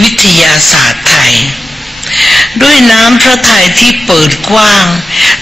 วิทยาศาสตร์ไทย ด้วยน้ำพระทัยที่เปิดกว้าง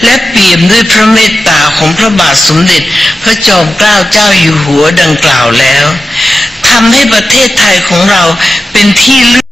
และเปี่ยมด้วยพระเมตตาของพระบาทสมเด็จ พระจอมเกล้าเจ้าอยู่หัวดังกล่าวแล้วทำให้ประเทศไทยของเราเป็นที่เลือก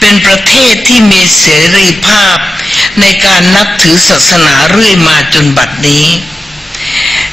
เป็นประเทศที่มีเสรีภาพในการนับถือศาสนาเรื่อยมาจนบัดนี้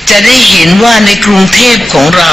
จะได้เห็นว่าในกรุงเทพของเรา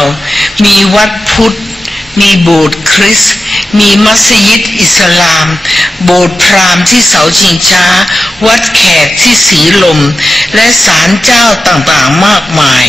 มีวัดพุทธ มีโบสถ์คริสต์ มีมัสยิดอิสลาม โบสถ์พราหมณ์ที่เสาชิงช้า วัดแขกที่สีลม และศาลเจ้าต่างๆมากมาย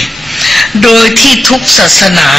โดยที่ทุกศาสนา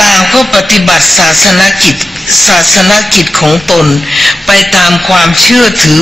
ต่างก็ปฏิบัติศาสนกิจศาสนกิจของตน ไปตามความเชื่อถือ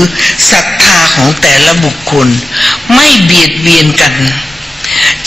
ศรัทธาของแต่ละบุคคล ไม่เบียดเบียนกัน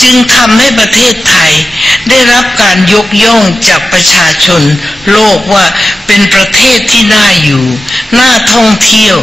จึงทำให้ประเทศไทย ได้รับการยกย่องจากประชาชน โลกว่าเป็นประเทศที่น่าอยู่ น่าท่องเที่ยว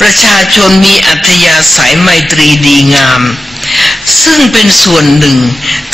ประชาชนมีอัธยาศัยไมตรีดีงาม ซึ่งเป็นส่วนหนึ่ง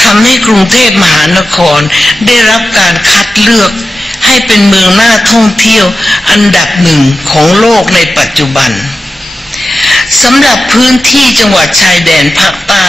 ทำให้กรุงเทพมหานครได้รับการคัดเลือกให้เป็นเมืองน่าท่องเที่ยวอันดับหนึ่งของโลกในปัจจุบันสำหรับพื้นที่จังหวัดชายแดนภาคใต้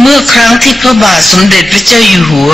เมื่อครั้งที่พระบาทสมเด็จพระเจ้าอยู่หัว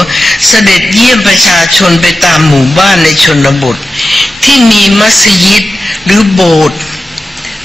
เสด็จเยี่ยมประชาชนไปตามหมู่บ้านในชนบท ที่มีมัสยิดหรือโบสถ์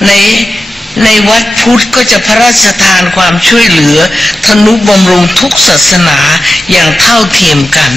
ในในวัดพุทธก็จะพระราชทานความช่วยเหลือ ธนุบำรุงทุกศาสนาอย่างเท่าเทียมกัน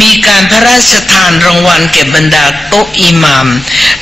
มีการพระราชทานรางวัลแก่บรรดาโต๊ะอิหมาม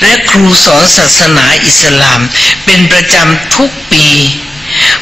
และครูสอนศาสนาอิสลาม เป็นประจำทุกปี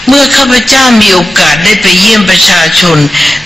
เมื่อข้าพเจ้ามีโอกาสได้ไปเยี่ยมประชาชน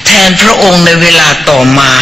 แทนพระองค์ในเวลาต่อมา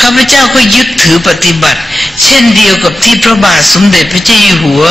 ข้าพเจ้าก็ยึดถือปฏิบัติ เช่นเดียวกับที่พระบาทสมเด็จพระเจ้าอยู่หัว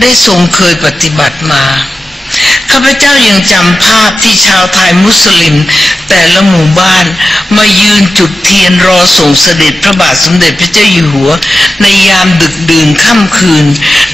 ได้ทรงเคยปฏิบัติมา ข้าพเจ้ายังจำภาพที่ชาวไทยมุสลิม แต่ละหมู่บ้าน มายืนจุดเทียนรอส่งเสด็จพระบาทสมเด็จพระเจ้าอยู่หัว ในยามดึกดื่นค่ำคืน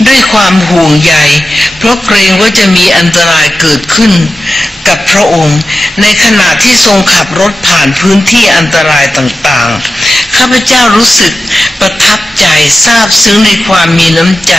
ด้วยความห่วงใยเพราะเกรงว่าจะมีอันตรายเกิดขึ้น กับพระองค์ ในขณะที่ทรงขับรถผ่านพื้นที่อันตรายต่างๆ ข้าพเจ้ารู้สึกประทับใจซาบซึ้งในความมีน้ำใจ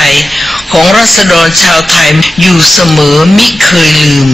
ของรัษฎรชาวไทยอยู่เสมอมิเคยลืม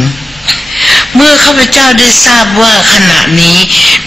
เมื่อข้าพเจ้าได้ทราบว่าขณะนี้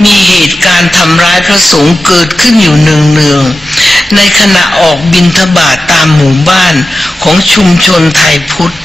มีเหตุการณ์ทำร้ายพระสงฆ์เกิดขึ้นอยู่เนืองๆ ในขณะออกบินทบาทตามหมู่บ้านของชุมชนไทยพุทธ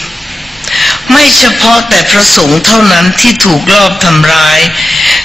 ไม่เฉพาะแต่พระสงฆ์เท่านั้นที่ถูกลอบทำร้าย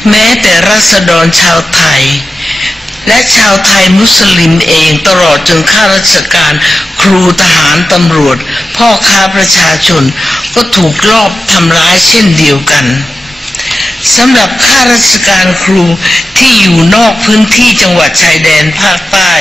แม้แต่รัษฎรชาวไทย และชาวไทยมุสลิมเองตลอดจนข้าราชการ ครูทหารตำรวจ พ่อค้าประชาชน ก็ถูกลอบทำร้ายเช่นเดียวกันสำหรับข้าราชการครูที่อยู่นอกพื้นที่จังหวัดชายแดนภาคใต้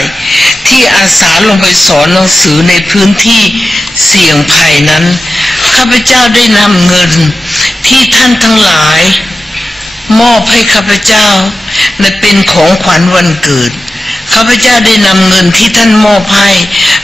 ที่อาสาลงไปสอนหนังสือในพื้นที่เสี่ยงภัยนั้น ข้าพเจ้าได้นำเงินที่ท่านทั้งหลาย มอบให้ข้าพเจ้า และเป็นของขวัญวันเกิดข้าพเจ้าได้นำเงินที่ท่านมอบให้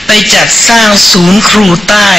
ไปจัดสร้างศูนย์ครูใต้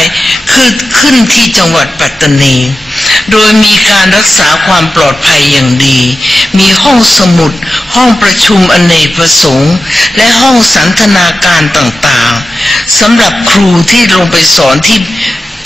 คือขึ้นที่จังหวัดปัตตานี โดยมีการรักษาความปลอดภัยอย่างดี มีห้องสมุด ห้องประชุมอเนกประสงค์ และห้องสันทนาการต่างๆสำหรับครูที่ลงไปสอนที่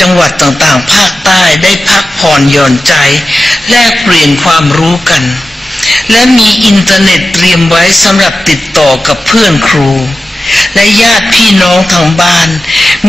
จังหวัดต่างๆ ภาคใต้ได้พักผ่อนหย่อนใจ แลกเปลี่ยนความรู้กัน และมีอินเทอร์เน็ตเตรียมไว้สำหรับติดต่อกับเพื่อนครู และญาติพี่น้องทางบ้าน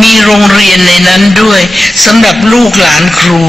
มีโรงเรียนในนั้นด้วยสำหรับลูกหลานครู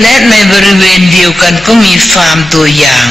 และในบริเวณเดียวกันก็มีฟาร์มตัวอย่าง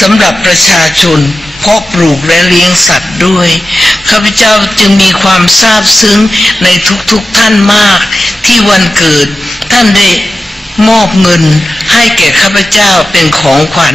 สำหรับประชาชนเพาะปลูกและเลี้ยงสัตว์ด้วยข้าพเจ้าจึงมีความซาบซึ้งในทุกๆทท่านมาก ที่วันเกิดท่านได้ มอบเงินให้แก่ข้าพเจ้าเป็นของขวัญ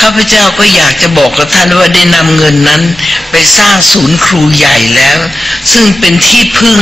ข้าพเจ้าก็อยากจะบอกกับท่านว่าได้นำเงินนั้น ไปสร้างศูนย์ครูใหญ่แล้ว ซึ่งเป็นที่พึ่ง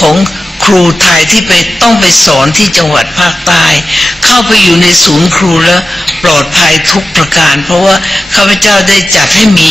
ของครูไทยที่ไปต้องไปสอนที่จังหวัดภาคใต้ เข้าไปอยู่ในศูนย์ครูแล้วปลอดภัยทุกประการ เพราะว่าข้าพเจ้าได้จัดให้มี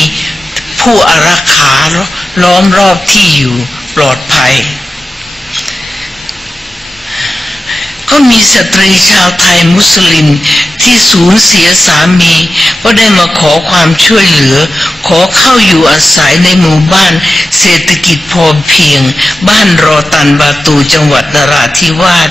ผู้อารักขาล้อมรอบที่อยู่ปลอดภัย ก็มีสตรีชาวไทยมุสลิมที่สูญเสียสามี ก็ได้มาขอความช่วยเหลือ ขอเข้าอยู่อาศัยในหมู่บ้าน เศรษฐกิจพอเพียง บ้านรอตันบาตูจังหวัดนราธิวาส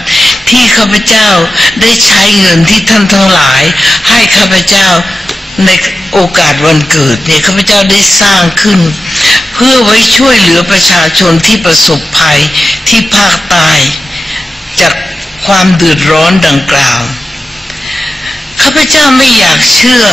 ที่ข้าพเจ้าได้ใช้เงินที่ท่านทั้งหลาย ให้ข้าพเจ้าในโอกาสวันเกิดเนี่ยข้าพเจ้าได้สร้างขึ้น เพื่อไว้ช่วยเหลือประชาชนที่ประสบภัยที่ภาคใต้จาก ความเดือดร้อนดังกล่าวข้าพเจ้าไม่อยากเชื่อ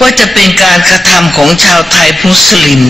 ว่าจะเป็นการกระทำของชาวไทยมุสลิม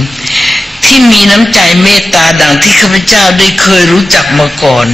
ที่มีน้ำใจเมตตาดังที่ข้าพเจ้าได้เคยรู้จักมาก่อน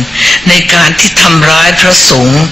ในการที่ทำร้ายพระสงฆ์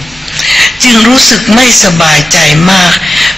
จึงรู้สึกไม่สบายใจมาก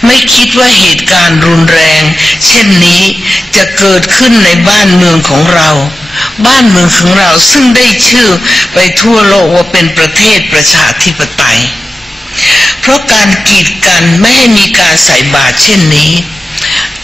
ไม่คิดว่าเหตุการณ์รุนแรง เช่นนี้จะเกิดขึ้นในบ้านเมืองของเรา บ้านเมืองของเราซึ่งได้ชื่อไปทั่วโลกว่าเป็นประเทศประชาธิปไตย เพราะการกีดกันไม่ให้มีการใส่บาตรเช่นนี้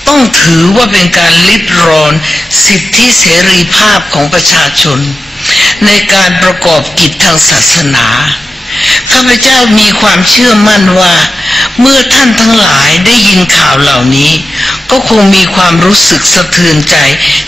ต้องถือว่าเป็นการลิดรอนสิทธิเสรีภาพของประชาชน ในการประกอบกิจทางศาสนาข้าพเจ้ามีความเชื่อมั่นว่า เมื่อท่านทั้งหลายได้ยินข่าวเหล่านี้ ก็คงมีความรู้สึกสะเทือนใจ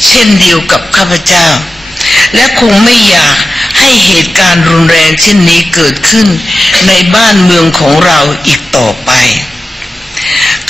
เช่นเดียวกับข้าพเจ้า และคงไม่อยากให้เหตุการณ์รุนแรงเช่นนี้เกิดขึ้น ในบ้านเมืองของเราอีกต่อไป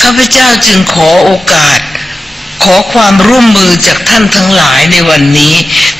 ข้าพเจ้าจึงขอโอกาส ขอความร่วมมือจากท่านทั้งหลายในวันนี้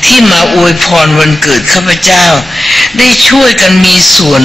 ที่มาอวยพรวันเกิดข้าพเจ้า ได้ช่วยกันมีส่วน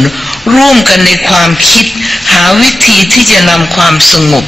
ร่วมกันในความคิด หาวิธีที่จะนำความสงบ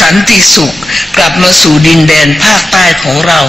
สันติสุข กลับมาสู่ดินแดนภาคใต้ของเรา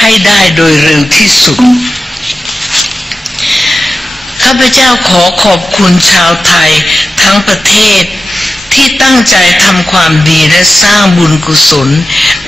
ให้ได้โดยเร็วที่สุดข้าพเจ้าขอขอบคุณชาวไทยทั้งประเทศที่ตั้งใจทำความดีและสร้างบุญกุศล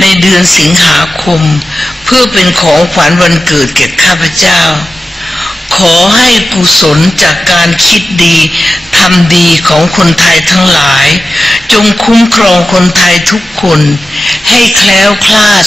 ในเดือนสิงหาคม เพื่อเป็นของขวัญวันเกิดแก่ข้าพเจ้า ขอให้กุศลจากการคิดดีทำดีของคนไทยทั้งหลาย จงคุ้มครองคนไทยทุกคน ให้แคล้วคลาด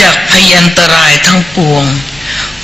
จากพยันตรายทั้งปวง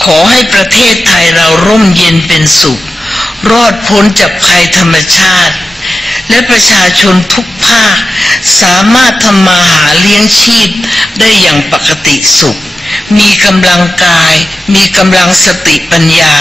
ขอให้ประเทศไทยเราร่มเย็นเป็นสุข รอดพ้นจากภัยธรรมชาติ และประชาชนทุกภาค สามารถทำมาหาเลี้ยงชีพได้อย่างปกติสุข มีกำลังกาย มีกำลังสติปัญญา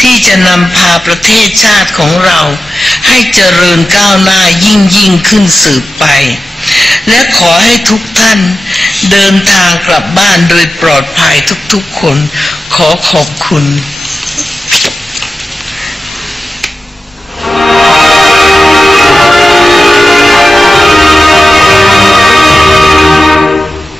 ที่จะนำพาประเทศชาติของเรา ให้เจริญก้าวหน้ายิ่งยิ่งขึ้นสืบไป และขอให้ทุกท่านเดินทางกลับบ้านโดยปลอดภัยทุกๆคน ขอขอบคุณ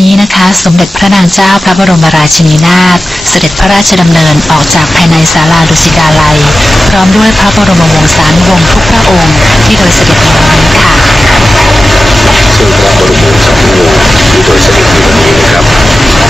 นี้นะคะ สมเด็จพระนางเจ้าพระบรมราชินีนาถเสด็จพระราชดำเนินออกจากภายในศาลาดุสิตาลัย พร้อมด้วยพระบรมวงศานุวงศ์ทุกพระองค์ ที่โดยเสด็จในวันนี้ค่ะซึ่งพระบรมวงศานุวงศ์ที่โดยเสด็จในวันนี้นะครับ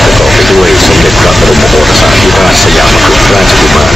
ประกอบไปด้วยสมเด็จพระบรมโอรสาธิราชสยามกุฎราชกุมาร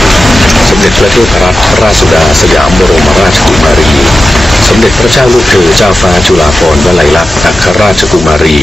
สมเด็จพระเทพรัตนราชสุดาสยามบรมราชกุมารี สมเด็จพระเจ้าลูกเธอเจ้าฟ้าจุฬาภรณ์วลัยลักษณ์อัครราชกุมารี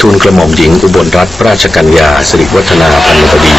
ทูลกระหม่อมหญิงอุบลรัตนราชกัญญาสิริวัฒนาพันนบดี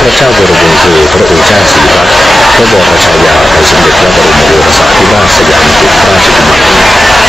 พระเจ้าบรมวงศ์เธอพระองค์เจ้าสิริวัฒน์พระบรมชายาในสมเด็จพระบรมโอรสาธิราชสยามกุฎราชกุมาร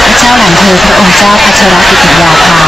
พระเจ้าหลานเธอพระองค์เจ้าพัชรกิติยาภา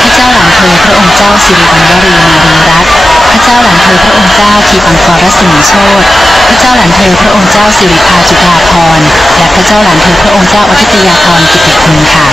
พระเจ้าหลานเธอพระองค์เจ้าสิริวัณวรีนารีรัตน์พระเจ้าหลานเธอพระองค์เจ้าทีปังกรรัศมีโชตพระเจ้าหลานเธอพระองค์เจ้าสิริภาจุฬาภรณ์และพระเจ้าหลานเธอพระองค์เจ้าอธิตยาภรณ์กิติคุณค่ะ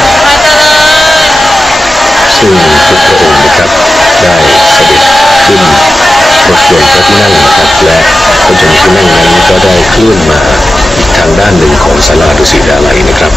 ซึ่งทุกพระองค์นะครับได้เสด็จขึ้นรถยนต์พระที่นั่งนะครับและรถยนต์ที่นั่งนั้นก็ได้เคลื่อนมาอีกทางด้านหนึ่งของศาลาดุสิตาลัยนะครับ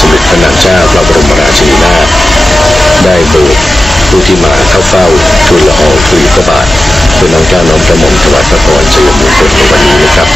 สมเด็จพระนางเจ้าพระบรมราชินีนาถได้เบิกผู้ที่มาเข้าเฝ้าทูลละอองทุลีพระบาทเพื่อน้อมเกล้าน้อมกระหม่อมถวายพระพรชัยมงคลในวันนี้นะครับ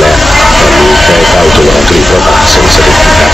และตอนนี้ได้เฝ้าทูลละอองทุลีพระบาททรงเสด็จนะครับ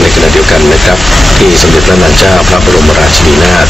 ในขณะเดียวกันนะครับ ที่สมเด็จพระนางเจ้าพระบรมราชินีนาถ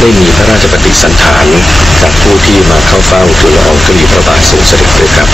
ได้มีพระราชปฏิสันถานกับผู้ที่มาเข้าเฝ้าทูลละอองธุลีพระบาททรงเสด็จด้วยครับ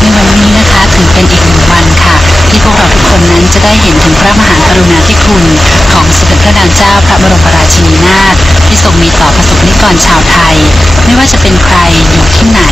ในวันนี้นะคะถือเป็นอีกหนึ่งวันค่ะ ที่พวกเราทุกคนนั้นจะได้เห็นถึงพระมหากรุณาธิคุณ ของสมเด็จพระนางเจ้าพระบรมราชินีนาถที่ทรงมีต่อประสบนิกรชาวไทย ไม่ว่าจะเป็นใครอยู่ที่ไหน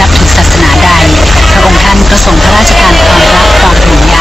นับถือศาสนาใด พระองค์ท่านก็ทรงพระราชทานความรักความห่วงใย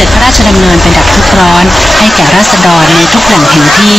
ด็จพระราชดำเนินเป็นดับทุกข์ร้อน ให้แก่ราษฎรในทุกแหล่งแห่งที่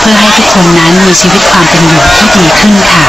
เพื่อให้ทุกคนนั้นมีชีวิตความเป็นอยู่ที่ดีขึ้นค่ะ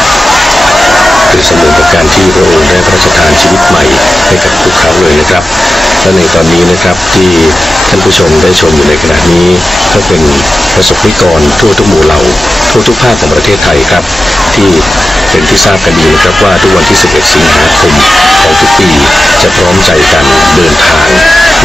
คือสมือนกับการที่พระองค์ได้พระราชทานชีวิต เลยนะครับ และในตอนนี้นะครับที่ท่านผู้ชมได้ชมอยู่ในขณะนี้ก็เป็นประสบนิกรทั่วทุกหมู่เหล่าทั่วทุกภาคของประเทศไทยครับ ที่เป็นที่ทราบกันดีนะครับว่าทุกวันที่ 11 สิงหาคมของทุกปีจะพร้อมใจกันเดินทาง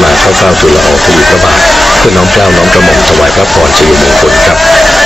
มาเข้าเฝ้าทูลละอองธุลีพระบาทเพื่อน้อมเกล้าน้อมกระหม่อมถวายพระพรชัยมงคลครับ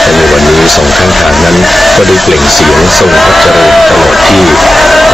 และในวันนี้สองข้างทางนั้นก็ได้เปล่งเสียงทรงพระเจริญตลอดที่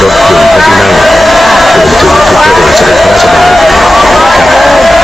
รถยนต์พระที่นั่งรวมถึง ทุกพระองค์เสด็จพระราชดำเนินครับ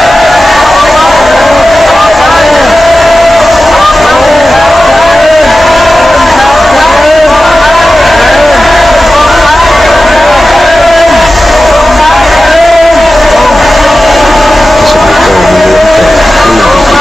สมัยก่อนล้วนแต่ผู้หญิงนะครับ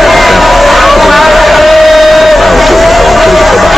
ได้มีการเฝ้าทูลละอองธุลีพระบาท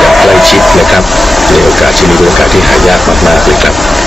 อย่างใกล้ชิดนะครับในโอกาสที่นี้เป็นโอกาสที่หายากมากๆเลยครับ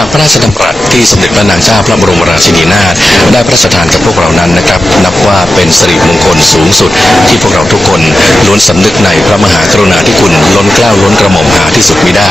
จากพระราชดำรัสที่สมเด็จพระนางเจ้าพระบรมราชินีนาถได้พระราชทานกับพวกเรานั้นนะครับ นับว่าเป็นสิริมงคลสูงสุด ที่พวกเราทุกคนล้วนสำนึกในพระมหากรุณาธิคุณล้นเกล้าล้นกระหม่อมหาที่สุดมิได้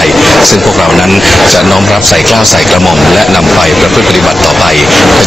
ซึ่งพวกเรานั้นจะน้อมรับใส่เกล้าใส่กระหม่อมและนำไปประพฤติปฏิบัติต่อ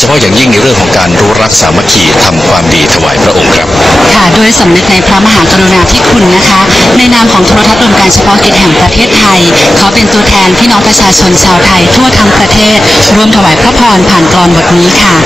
เฉพาะอย่างยิ่งในเรื่องของการรู้รักสามัคคีทำความดีถวายพระองค์ครับ ค่ะด้วยสำนึกในพระมหากรุณาธิคุณนะคะ ในนามของโทรทัศน์รวมการเฉพาะกิจแห่งประเทศไทยขอเป็นตัวแทนพี่น้องประชาชนชาวไทยทั่วทั้งประเทศร่วมถวายพระพรผ่านกลอนบทนี้ค่ะ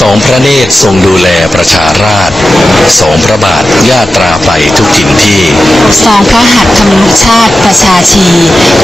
สองพระเนตรทรงดูแลประชาราษฎร์สองพระบาทญาตราไปทุกถิ่นที่สองพระหัตถ์ทำนุชาติประชาชี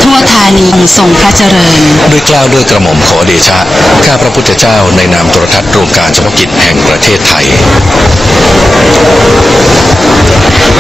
ทั่วธานีทรงพระเจริญ ด้วยเกล้าวด้วยกระหม่อมขอเดชะข้าพระพุทธเจ้าในนามโทรทัศน์รวมการเฉพาะกิจแห่งประเทศไทย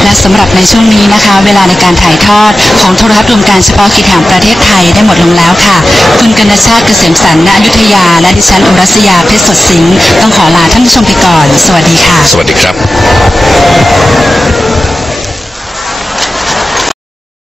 และสำหรับในช่วงนี้นะคะ เวลาในการถ่ายทอดของโทรทัศน์รวมการเฉพาะกิจแห่งประเทศไทยได้หมดลงแล้วค่ะ คุณกนชาติเกษมสันต์ณอยุธยา และดิฉันอุรัสยาเพชรสดสิงห์ต้องขอลาท่านผู้ชมไปก่อน สวัสดีค่ะ สวัสดีครับ